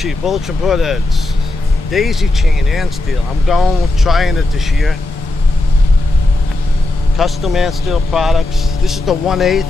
Bullets and Broadheads, Daisy Chain Amsteel. I'm going with trying it this year. Custom Amsteel products. This is the 1 8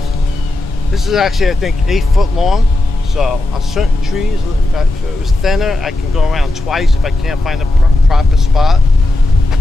This is actually, I think, 8 foot long. So on certain trees, if, it was thinner, I can go around twice if I can't find a pr proper spot.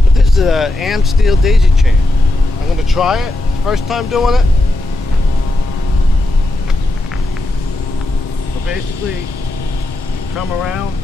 But this is a Amsteel Daisy Chain. I'm going to try it. First time doing it. So basically, come around,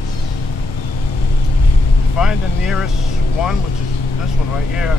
find the nearest one, which is this one right here.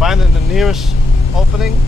Finding the nearest opening,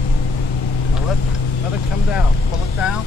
let, let it come down. Pull it down.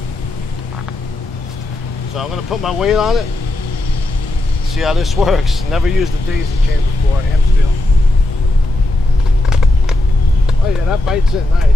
So I'm going to put my weight on it, see how this works. Never used a daisy chain before, Amsteel. Oh yeah, that bites in nice.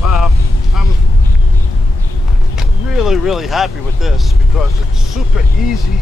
Wow, I'm really, happy with this because it's super easy,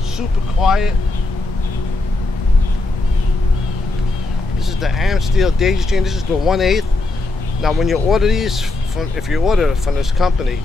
super quiet. This is the Amsteel Daisy Chain. This is the 1 8 Now, when you order these, from if you order from this company,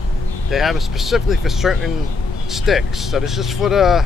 they have it specifically for certain sticks. So this is for the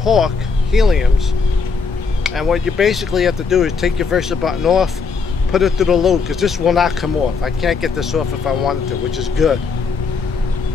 Hawk Heliums. And what you basically have to do is take your Versa button off, put it through the loop because this will not come off. I can't get this off if I wanted to, which is good.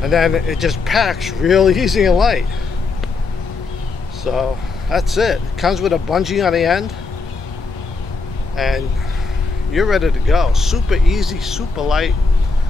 And then it just packs real easy and light. So that's it. It comes with a bungee on the end. And you're ready to go. Super easy, super light.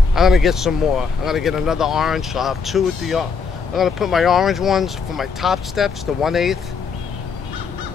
I'm gonna get some more. I'm gonna get another orange. So I'll have two with the I'm gonna put my orange ones for my top steps, the 1 8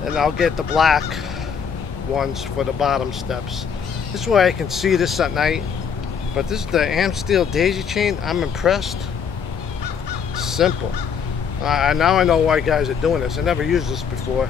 and I'll get the black ones for the bottom steps. This way I can see this at night. But this is the Amsteel daisy chain. I'm impressed. Simple. Uh, now I know why guys are doing this. I never used this before.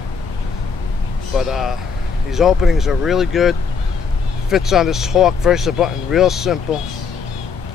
But uh, these openings are really good. Fits on this Hawk Versa button real simple.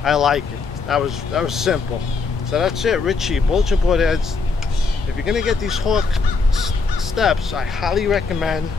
I like it. That was that was simple. So that's it, Richie. Bullets and Broadheads. If you're gonna get these Hawk steps, I highly recommend.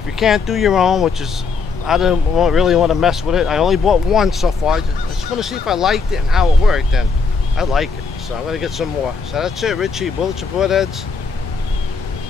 If you can't do your own, which is I don't really want to mess with it. I only bought one so far. I just want to see if I liked it and how it worked, and I like it. So I'm going to get some more. So that's it, Richie. Bullets and Broadheads.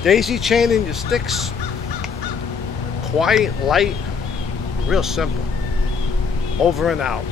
Daisy chaining your sticks. Quiet, light, real simple. Over and out.